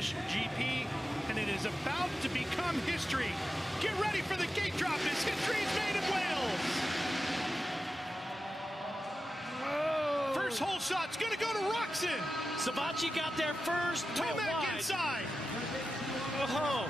British GP, and it is about to become history. Get ready for the gate drop as history is made in Wales. Oh. First hole shot's going to go to Roczen. Savatgy got there first. Tomac inside. Oh,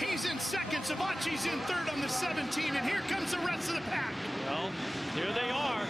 He's in second. Savatgy's in third on the 17, and here comes the rest of the pack. well, here they are.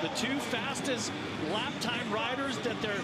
The two fastest lap time riders that there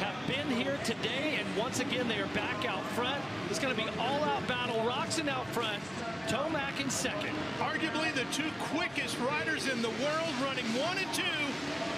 have been here today, and once again they are back out front. It's going to be all-out battle. Roczen out front, Tomac in second. Arguably the two quickest riders in the world, running one and two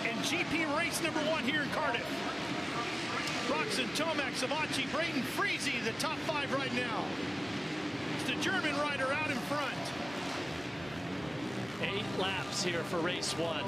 in GP race number one here in Cardiff. Roczen, Tomac, Savatgy, Brayton, Friese, the top five right now. It's the German rider out in front. Eight laps here for race one.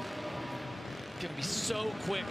Going to be so quick.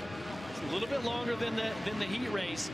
A little bit longer than the than the heat race.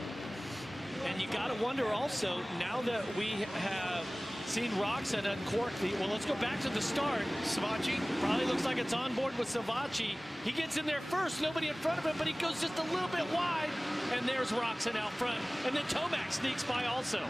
And you got to wonder also now that we have seen Roczen uncork the. Well, let's go back to the start. Savatgy, Probably looks like it's on board with Savatgy. He gets in there first, nobody in front of him, but he goes just a little bit wide. And there's Roczen out front. And then Tomac sneaks by also.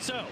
So,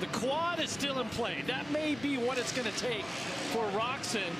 the quad is still in play. That may be what it's going to take for Roczen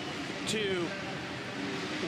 to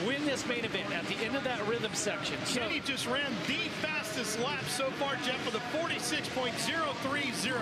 win this main event at the end of that rhythm section. So, Kenny just ran the fastest lap so far, Jeff, with a 46.030.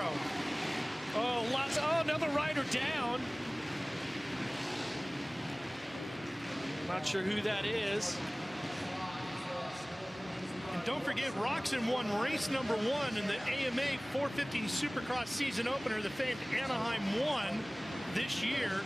oh, lots. Oh, another rider down. Not sure who that is. And don't forget, Roczen won race number one in the AMA 450 Supercross season opener. The famed Anaheim won this year.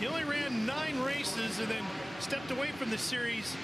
He only ran nine races and then stepped away from the series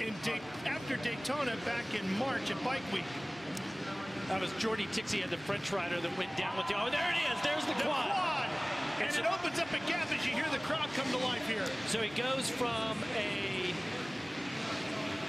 in after Daytona back in March at Bike Week. That was Jordi Tixier had the French rider that went down with the. Oh, there it is. There's the The quad. quad! And it opens up a gap as you hear the crowd come to life here. So he goes from a.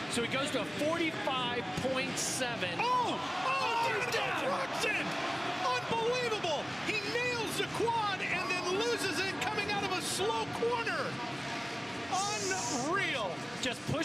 So he goes to a 45.7. Oh! Oh,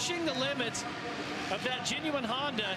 pushing the limits of that genuine Honda.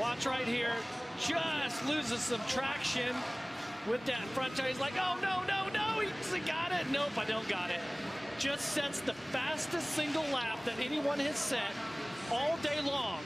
Watch right here. Just loses some traction with that front tire. He's like, oh, no, no, no. He's got it. Nope, I don't got it. Just sets the fastest single lap that anyone has set all day long.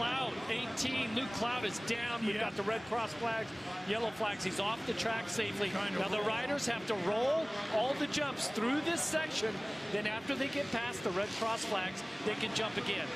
Clout, 18. Luke Clout is down. We've Yeah. got the red cross flags, yellow flags. He's off the track safely. Now the riders have to roll all the jumps through this section. Then after they get past the red cross flags, they can jump again.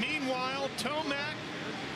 Meanwhile, Tomac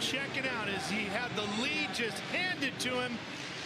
checking out as he had the lead just handed to him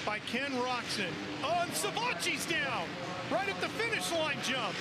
by Ken Roczen. Oh, and Savatgy's down right at the finish line jump.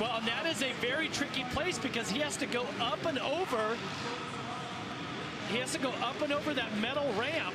Well, and that is a very tricky place because he has to go up and over. He has to go up and over that metal ramp.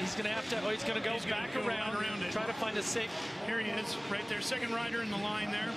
He's going to have to, oh, he's going to go He's back go around, around it. try to find a safe. Here he is, right there, second rider in the line there.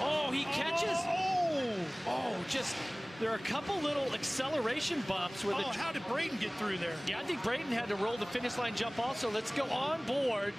Oh, he catches. Oh, Oh, just, there are a couple little acceleration bumps where oh, the how did Brayton get through there? Yeah, I think Brayton had to roll the finish line jump also. Let's go on board.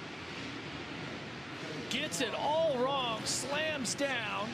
Gets it all wrong, slams down.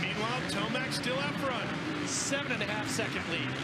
Meanwhile, Tomac still out front. Seven and a half second lead.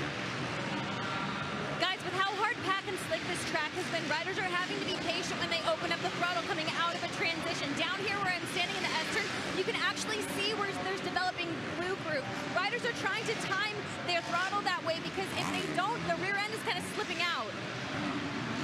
Guys, with how hard pack and slick this track has been, riders are having to be patient when they open up the throttle coming out of a transition. Down here where I'm standing in the S turn, you can actually see where there's developing blue group. Riders are trying to time their throttle that way because if they don't, the rear end is kind of slipping out.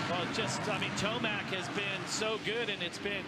Well, just, I mean, Tomac has been so good, and it's been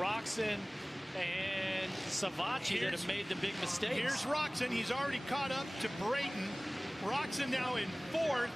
Roczen and Savatgy that have made the big mistake. Here's Roczen. He's already caught up to Brayton. Roczen now in fourth.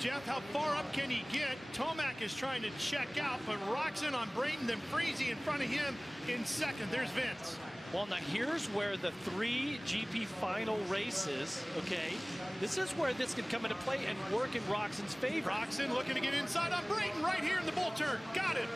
Jeff, how far up can he get? Tomac is trying to check out, but Roczen on Brayton, then Friese in front of him in second. There's Vince. Well, now here's where the three GP final races, okay, this is where this could come into play and work in Roczen's favor. Roczen looking to get inside on Brayton right here in the bull turn. Got it.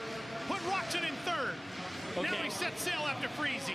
Put Roczen in third. Now Okay. he sets sail after Friese.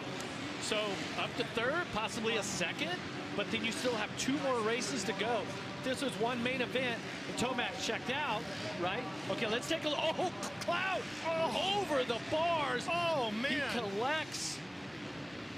So up to third, possibly a second, but then you still have two more races to go. This was one main event, Tomac checked out, right? Okay, let's take a look. Oh, Clout oh. over the bars. Oh, man. He collects.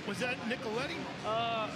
Was that Nicoletti? Uh,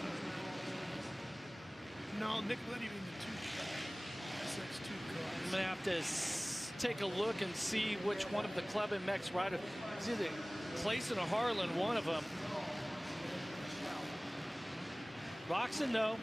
no, Nicoletti in the two shot. That's two cars. I'm going to have to take a look and see which one of the Club and MX riders. It's either Clayson or Harlan, one of them. Roczen, though.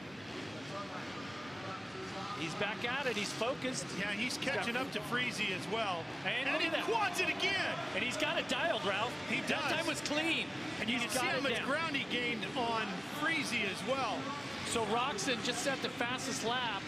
He's back at it. He's focused. Yeah, he's catching he's up to Friese as well. And, and he that. quads it again. And he's got it dialed, Ralph. He does. That time was clean. And you he's can see how much down. ground he gained on Friese as well. So Roczen just set the fastest lap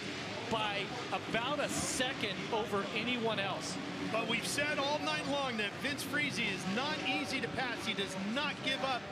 by about a second over anyone else. But we've said all night long that Vince Friese is not easy to pass. He does not give up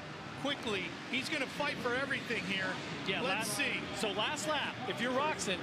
quickly. He's going to fight for everything here. Yeah, let's last, see. So last lap, if you're Roczen,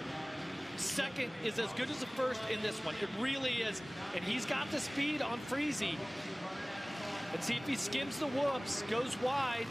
second is as good as the first in this one. It really is. And he's got the speed on Friese. Let's see if he skims the whoops, goes wide.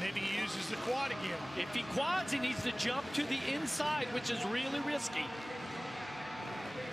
Maybe he uses the quad again. If he quads, he needs to jump to the inside, which is really risky.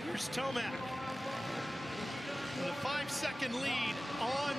Here's Tomac. With a five-second lead on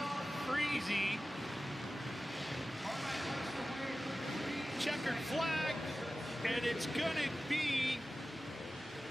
Friese. Checkered flag, and it's going to be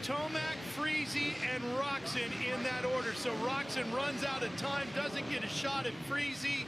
Tomac, Friese, and Roczen in that order. So Roczen runs out of time, doesn't get a shot at Friese.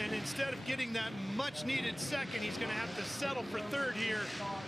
And instead of getting that much needed second, he's going to have to settle for third here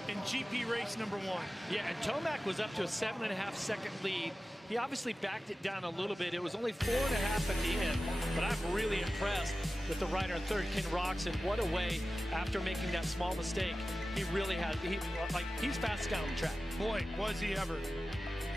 in GP race number one. Yeah, and Tomac was up to a seven and a half second lead. He obviously backed it down a little bit. It was only four and a half at the end, but I'm really impressed with the rider in third, Ken Roczen. What a way, after making that small mistake, he really had, he, like, he's fast down the track. Boy, was he ever.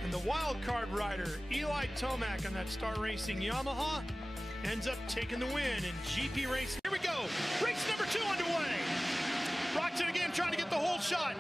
And the wild card rider, Eli Tomac on that Star Racing Yamaha, ends up taking the win in GP race. Here we go. Race number two underway. Roczen again trying to get the whole shot.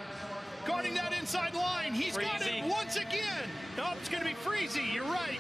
Guarding that inside line. He's Friese. got it once again. Nope, it's going to be Friese. You're right.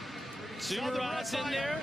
Subaru's in there.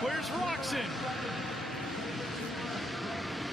Where's Roczen?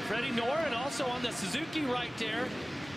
Freddie Noren also on the Suzuki right there.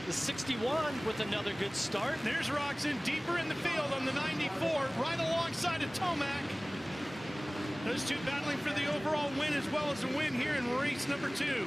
The 61 with another good start. There's Roczen deeper in the field on the 94, right alongside of Tomac. Those two battling for the overall win as well as a win here in race number two.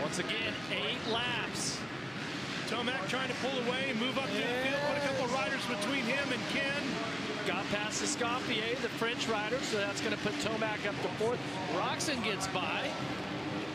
Once again, eight laps. Tomac trying to pull away and move up to the field. Put a couple of riders between him and Ken. Got past Escoffier, the French rider, so that's going to put Tomac up to fourth. Roczen gets by.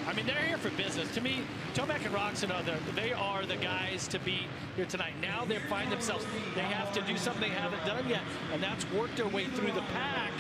I mean, they're here for business. To me, Tomac and Roczen are the, they are the guys to beat here tonight. Now they find themselves, they have to do something they haven't done yet, and that's work their way through the pack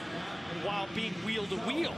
while being wheel to wheel.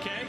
Okay?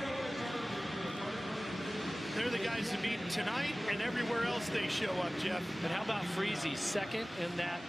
They're the guys to beat tonight and everywhere else they show up, Jeff. And how about Friese, second in that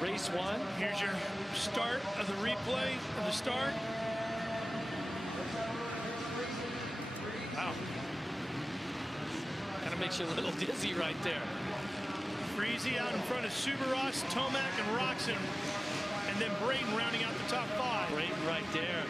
race one? Here's your start of the replay of the start. Wow. Kind of makes you a little dizzy right there. Friese out in front of Soubeyras, Tomac, and Roczen and then Brayton rounding out the top five. Brayton right there.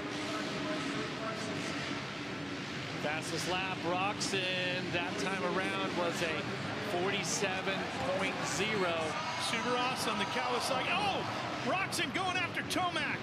Fastest lap, Roczen, that time around was a 47.0. Soubeyras on the Kawasaki. Oh, Roczen going after Tomac.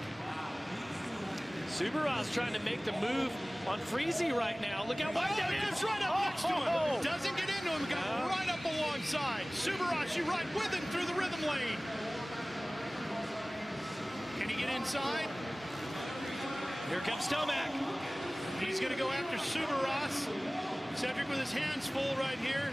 Soubeyras trying to make the move on Friese right now. Look out wide oh, is. right up oh, next to him. Oh. Doesn't get into him. Got uh, right up alongside. Soubeyras, you ride with him through the rhythm lane get inside. Here comes Tomac. He's going to go after Soubeyras. Cedric with his hands full right here.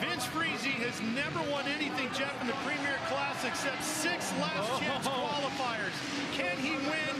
Vince Friese has never won anything, Jeff, in the Premier Class except six last oh. chance qualifiers. Can he win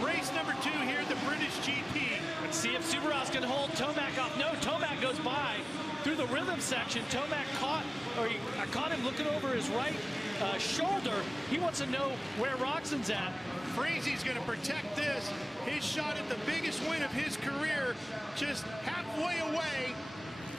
race number two here at the British GP? Let's see if Soubeyras can hold Tomac off. No, Tomac goes by through the rhythm section. Tomac caught, or he, I caught him looking over his right uh, shoulder. He wants to know where Roczen's at. Friese's going to protect this. His shot at the biggest win of his career just halfway away.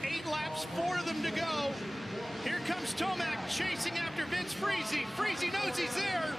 Eight laps, four of them to go. Here comes Tomac chasing after Vince Friese. Friese knows he's there.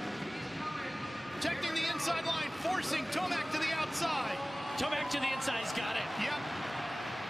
Protecting the inside line, forcing Tomac to the outside. Tomac to the inside, he's got it. Yep.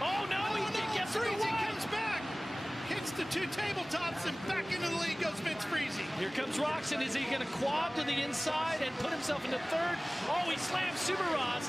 Oh, no, he the two tabletops, and back into the lead goes Vince Friese. Here comes Roczen. Is he going to quad to the inside and put himself into third? Oh, he slams Soubeyras.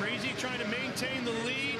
Freezy trying to maintain the lead,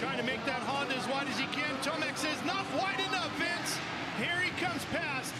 trying to make that Honda as wide as he can. Tomac says, not wide enough, Vince. Here he comes past.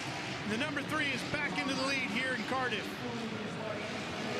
The number three is back into the lead here in Cardiff.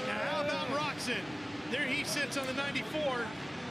Now, how about Roczen? There he sits on the 94.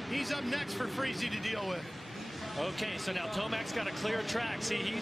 He's up next for Friese to deal with. Okay, so now Tomac's got a clear track. See, he,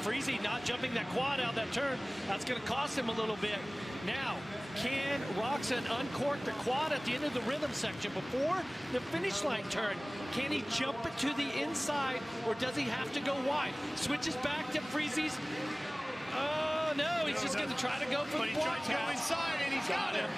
Friese not jumping that quad out that turn. That's going to cost him a little bit. Now, can Roczen uncork the quad at the end of the rhythm section before the finish line turn? Can he jump it to the inside, or does he have to go wide? Switches back to Friese's. Oh, no, he's just going to try to go for but the he tries to go inside, and he's got him.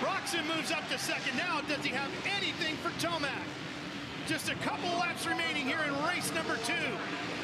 Roczen moves up to second. Now, does he have anything for Tomac? Just a couple laps remaining here in race number two.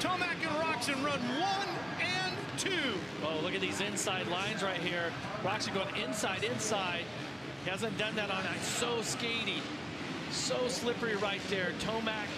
Tomac and Roczen run one and two. Oh, look at these inside lines right here. Roczen going inside, inside. He hasn't done that on ice. So skaty, so slippery right there. Tomac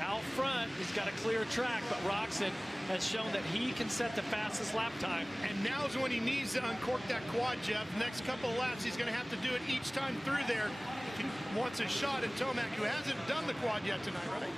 out front. He's got a clear track, but Roczen has shown that he can set the fastest lap time. And now's when he needs to uncork that quad, Jeff. Next couple of laps, he's going to have to do it each time through there if he wants a shot at Tomac, who hasn't done the quad yet tonight, right?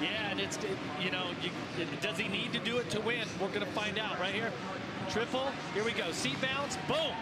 Yeah, and it's, it, you know, you, it, does he need to do it to win? We're going to find out right here. Triple, here we go. Seat bounce, boom.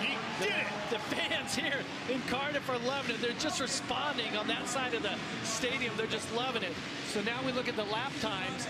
He did it. The fans here in Cardiff are loving it. They're just responding on that side of the stadium. They're just loving it. So now we look at the lap times.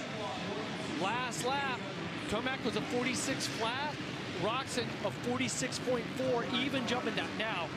Last lap, Tomac was a 46 flat. Roczen a 46.4, even jumping that. Now,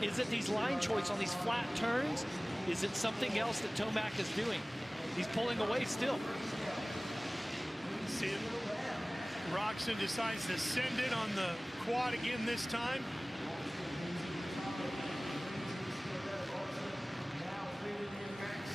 is it these line choice on these flat turns? Is it something else that Tomac is doing? He's pulling away still. See, Roczen decides to send it on the quad again this time.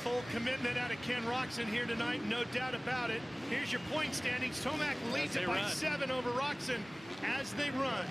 Full commitment out of Ken Roczen here tonight, no doubt about it. Here's your point standings. Tomac leads it by run. seven over Roczen as they run.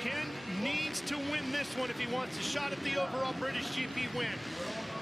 Ken needs to win this one if he wants a shot at the overall British GP win.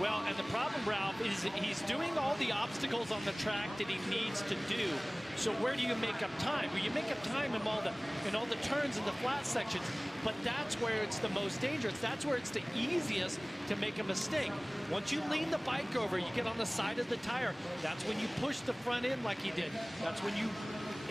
Well, and the problem, Ralph, is he's doing all the obstacles on the track that he needs to do. So where do you make up time? Well, you make up time in all the in all the turns and the flat sections, but that's where it's the most dangerous. That's where it's the easiest to make a mistake. Once you lean the bike over, you get on the side of the tire. That's when you push the front end like he did. That's when you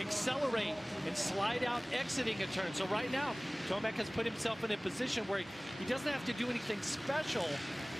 accelerate and slide out exiting a turn. So right now, Tomac has put himself in a position where he, he doesn't have to do anything special.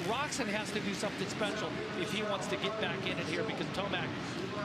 Roczen has to do something special if he wants to get back in it here because Tomac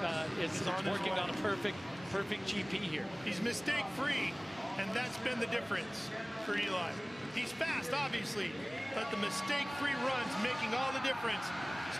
uh, is, on working on a perfect, perfect GP here. He's mistake free, and that's been the difference for Eli. He's fast, obviously, but the mistake free runs making all the difference.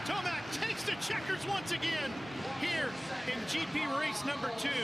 Tomac takes the checkers once again here in GP race number two.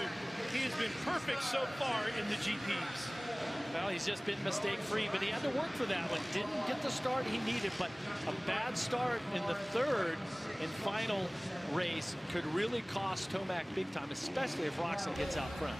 He has been perfect so far in the GPs. Well, he's just been mistake-free, but he had to work for that one. Didn't get the start he needed, but a bad start in the third and final race could really cost Tomac big time, especially if Roczen gets out front.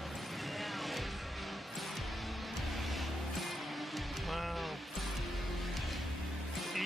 Wow.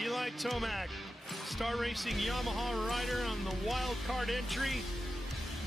Eli Tomac, Star Racing Yamaha rider on the wild card entry.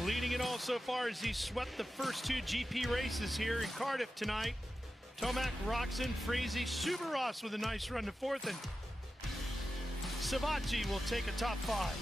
Leading it all so far as he swept the first two GP races here in Cardiff tonight. Tomac, Roczen, Friese, Soubeyras with a nice run to fourth, and Savatgy will take a top five.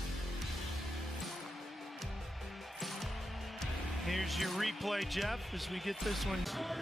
Here's your replay, Jeff, as we get this one.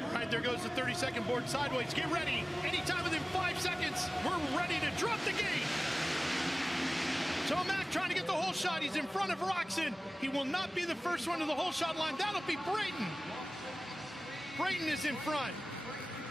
All right, there goes the 30-second board sideways. Get ready. Anytime within five seconds, we're ready to drop the gate. Tomac trying to get the whole shot. He's in front of Roczen. He will not be the first one to the whole shot line. That'll be Brayton. Brayton is in front.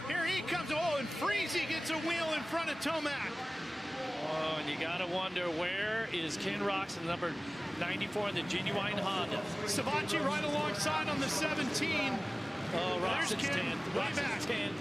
Here he comes. Oh, and Friese gets a wheel in front of Tomac. Oh, and you got to wonder, where is Ken Roczen, number 94 in the genuine Honda? Savatgy right alongside on the 17. Oh, Ken, 10th. way Roczen's back. 10th.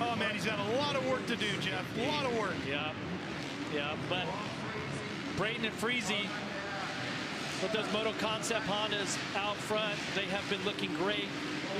Oh, man, he's got a lot of work to do, Jeff. A lot of work. Yeah, yeah, but Brayton and Friese with those Moto Concept Hondas out front, they have been looking great.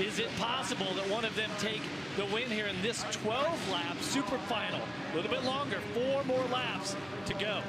Is it possible that one of them take the win here in this 12 lap super final? A little bit longer, four more laps to go.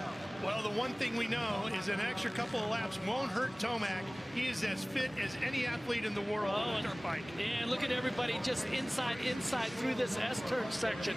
Well, the one thing we know is an extra couple of laps won't hurt Tomac. He is as fit as any athlete in the world Oh, on a and, dirt bike. and look at everybody just inside, inside through this S-turn section.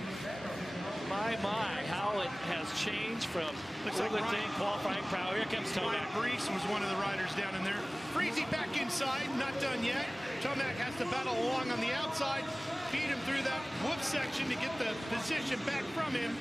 My, my, how it has changed from Looks like Ryan- qualifying proud. Here comes Ryan Tomac. Brees was one of the riders down in there. Friese back inside, not done yet. Tomac has to battle along on the outside, feed him through that whoop section to get the position back from him.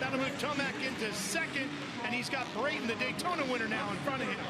That'll move Tomac into second, and he's got Brayton, the Daytona winner, now in front of him.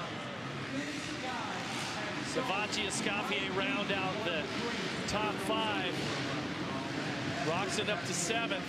Savatgy Escoffier round out the top five. Roczen up to seventh.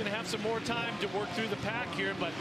Going to have some more time to work through the pack here, but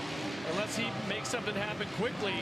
unless he makes something happen quickly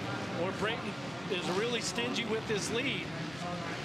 or Brayton is really stingy with his lead,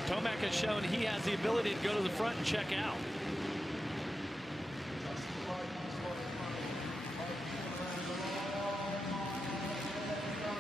Tomac has shown he has the ability to go to the front and check out.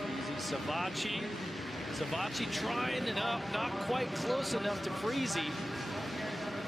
Easy Savatgy. Savatgy trying and up, not quite close enough to Friese.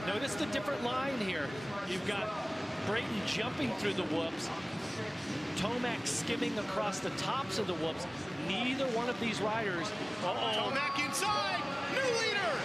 Notice the different line here. You've got Brayton jumping through the whoops, Tomac skimming across the tops of the whoops. Neither one of these riders. Uh-oh. Tomac inside, new leader.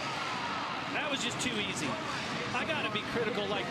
That was just too easy. I got to be critical. Like,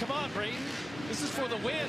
come on, Brayton. This is for the win.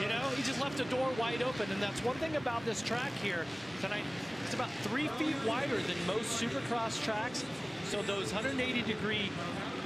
You know, he just left the door wide open, and that's one thing about this track here tonight. It's about three feet wider than most Supercross tracks. So those 180 degree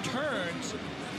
turns,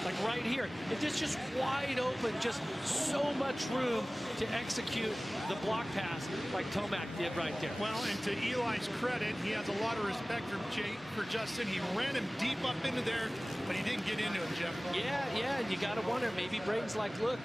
like right here, it is just wide open, just so much room to execute the block pass like Tomac did right there. Well, and to Eli's credit, he has a lot of respect for Jake, for Justin. He ran him deep up into there, but he didn't get into him, Jeff. Yeah, yeah, and you got to wonder, maybe Brayton's like, look,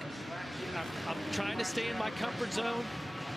I'm, I'm trying to stay in my comfort zone.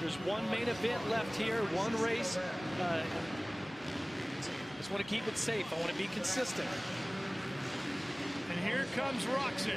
There's one main event left here, one race. Uh, just want to keep it safe. I want to be consistent. Here comes Roczen,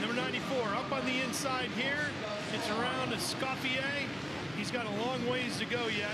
number 94, up on the inside here. It's around Escoffier. He's got a long ways to go yet.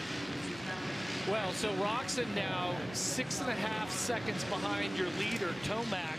Well, so Roczen now six and a half seconds behind your leader, Tomac.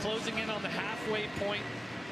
Closing in on the halfway point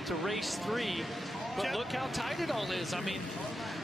to race three. But Jeff- look how tight it all is. I mean,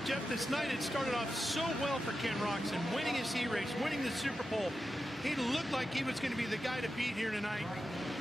Jeff, this night it started off so well for Ken Roczen, winning his heat race, winning the Superpole. He looked like he was going to be the guy to beat here tonight,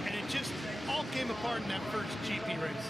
and it just all came apart in that first GP race.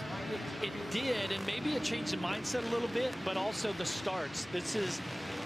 It, did, and maybe it changed the mindset a little bit, but also the starts. This is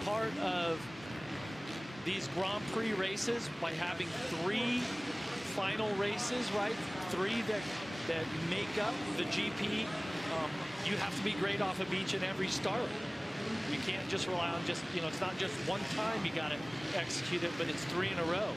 part of these Grand Prix races by having three final races, right? Three that that make up the GP. Um, you have to be great off of each and every start. You can't just rely on just, you know, it's not just one time you got to execute it, but it's three in a row.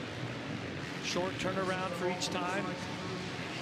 Short turnaround for each time.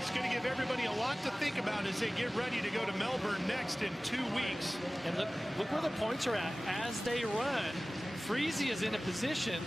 It's going to give everybody a lot to think about as they get ready to go to Melbourne next in two weeks. And look, look where the points are at. As they run, Friese is in a position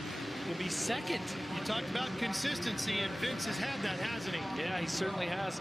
to be second. You talked about consistency, and Vince has had that, hasn't he? Yeah, he certainly has.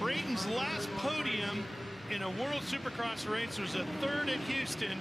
Brayton's last podium in a World Supercross race was a third at Houston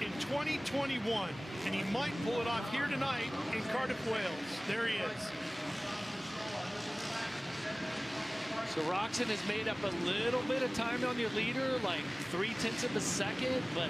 in 2021, and he might pull it off here tonight in Cardiff, Wales. There he is. So Roczen has made up a little bit of time on your leader, like three tenths of a second, but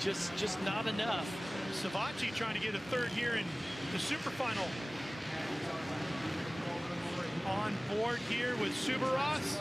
just just not enough. Savatgy trying to get a third here in the super final. On board here with Soubeyras.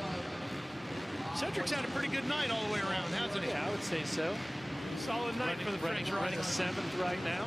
Cedric's had a pretty good night all the way around, hasn't he? Yeah, I would say so. Solid night Running, for the running, French running seventh right now.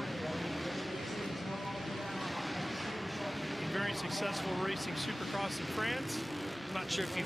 Very successful racing Supercross in France. I'm not sure if you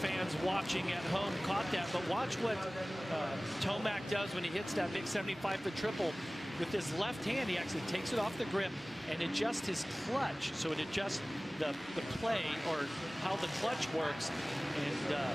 fans watching at home caught that, but watch what uh, Tomac does when he hits that big 75-foot triple. With his left hand, he actually takes it off the grip and adjusts his clutch. So it adjusts the, the play or how the clutch works and uh,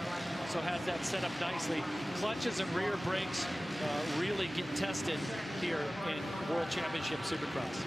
so has that set up nicely. Clutches and rear brakes uh, really get tested here in World Championship Supercross.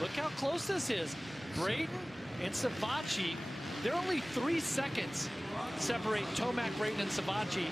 Look how close this is. Brayton and Savatgy, they're only three seconds separate Tomac, Brayton, and Savatgy.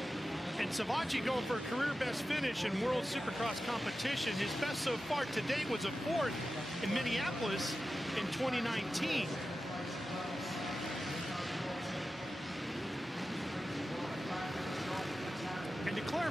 And Savatgy going for a career best finish in World Supercross competition. His best so far to date was a fourth in Minneapolis in 2019.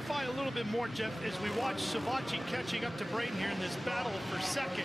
Clarify a little bit more, Jeff, as we watch Savatgy catching up to Brayton here in this battle for second.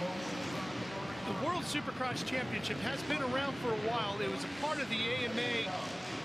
The World Supercross Championship has been around for a while. It was a part of the AMA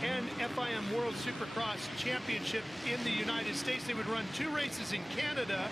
and FIM World Supercross Championship in the United States. They would run two races in Canada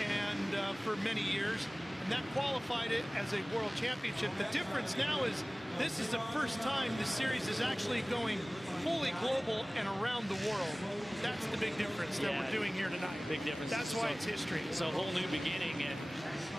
and uh, for many years, and that qualified it as a World Championship. The difference now is this is the first time the series is actually going fully global and around the world. That's the big difference that Yeah. we're doing here tonight. Big difference. That's why So- it's history. It's a whole new beginning, and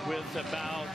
with about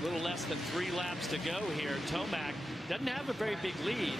a little less than three laps to go here, Tomac doesn't have a very big lead,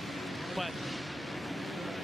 but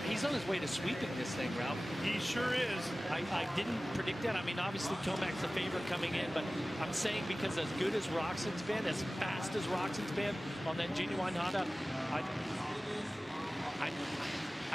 he's on his way to sweeping this thing, Ralph. He sure is. I, I didn't predict that. I mean, obviously Tomac's the favorite coming in, but I'm saying because as good as Roczen's been, as fast as Roczen's been on that genuine Honda, I, I, I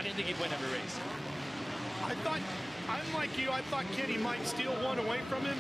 didn't think he'd win every race. I thought, I'm like you, I thought Kenny might steal one away from him.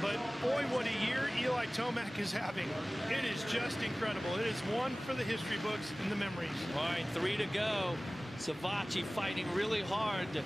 But boy, what a year Eli Tomac is having. It is just incredible. It is one for the history books and the memories. All right, three to go. Savatgy fighting really hard to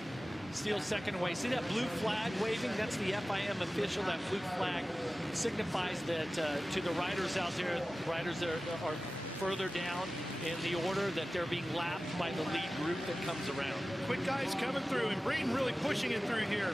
steal second away. See that blue flag waving? That's the FIM official. That blue flag signifies that uh, to the riders out there, riders are, are further down in the order that they're being lapped by the lead group that comes around. Quick guys coming through, and Brayton really pushing it through here.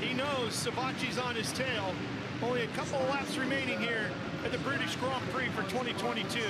He knows Savatgy's on his tail. Only a couple of laps remaining here at the British Grand Prix for 2022.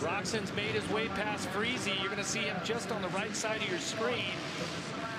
Roczen's made his way past Friese. You're going to see him just on the right side of your screen.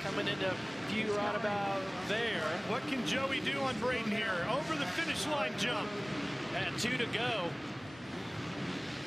Coming into view right about there. What can Joey do on Brayton here? Over the finish line jump. And two to go.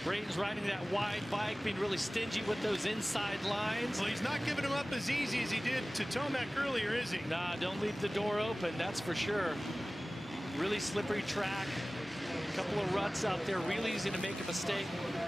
Brayton's riding that wide bike, being really stingy with those inside lines. Well, he's not giving him up as easy as he did to Tomac earlier, is he? Nah, don't leave the door open, that's for sure. Really slippery track. A couple of ruts out there, really easy to make a mistake.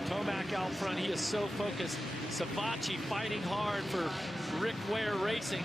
Tomac out front, he is so focused. Savatgy fighting hard for Rick Ware Racing.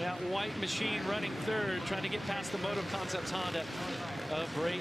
That white machine running third, trying to get past the Moto Concepts Honda of Brayton.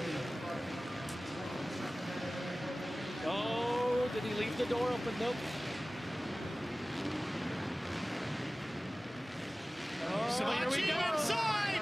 Oh, did he leave the door open? Nope. Oh, here we go. inside,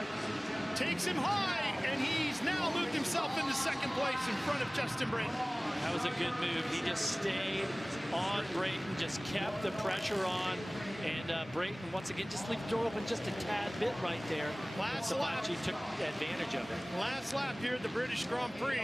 takes him high, and he's now moved himself into second place in front of Justin Brayton. That was a good move. He just stayed on Brayton, just kept the pressure on. And uh, Brayton, once again, just leave the door open just a tad bit right there. Last and lap. Took advantage of it. Last lap here at the British Grand Prix.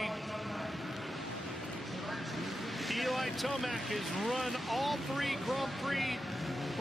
Eli Tomac has run all three Grand Prix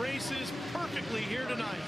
races perfectly here tonight.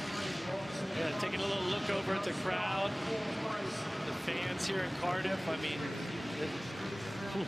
Yeah, taking a little look over at the crowd, the fans here in Cardiff. I mean, you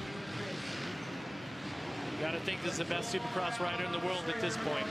got to think this is the best Supercross rider in the world at this point.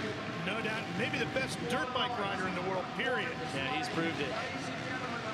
No doubt, maybe the best dirt bike rider in the world, period. Yeah, he's proved it.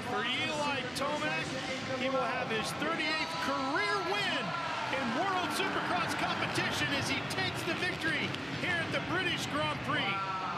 For Eli Tomac, he will have his 38th career win in World Supercross competition as he takes the victory here at the British Grand Prix.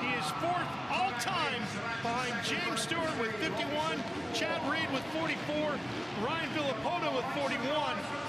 He is fourth all time behind James Stewart with 51, Chad Reed with 44, Ryan Villopoto with 41,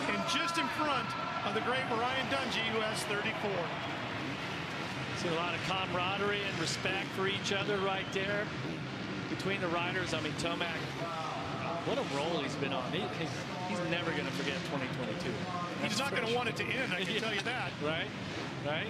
and just in front of the great Ryan Dungey who has 34. See a lot of camaraderie and respect for each other right there between the riders. I mean, Tomac, what a roll he's been on. He- he's never going to forget 2022. He's not going to want it to end, I can tell you that. Right, right.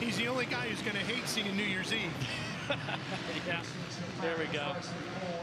He's the only guy who's going to hate seeing New Year's Eve. Yeah, there we go.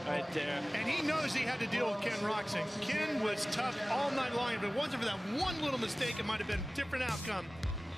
Right there. And he knows he had to deal with Ken Roczen. Ken was tough all night long. If it wasn't for that one little mistake, it might have been a different outcome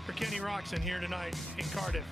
for Kenny Roczen here tonight in Cardiff.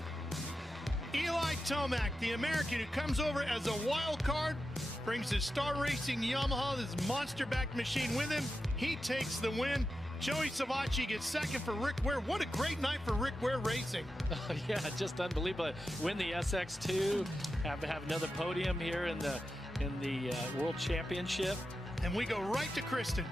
Eli Tomac, the American who comes over as a wild card, brings his Star Racing Yamaha, this monster back machine with him. He takes the win. Joey Savatgy gets second for Rick Ware. What a great night for Rick Ware Racing. yeah, just unbelievable. Win the SX2, have have another podium here in the in the uh, World Championship. And we go right to Kristen.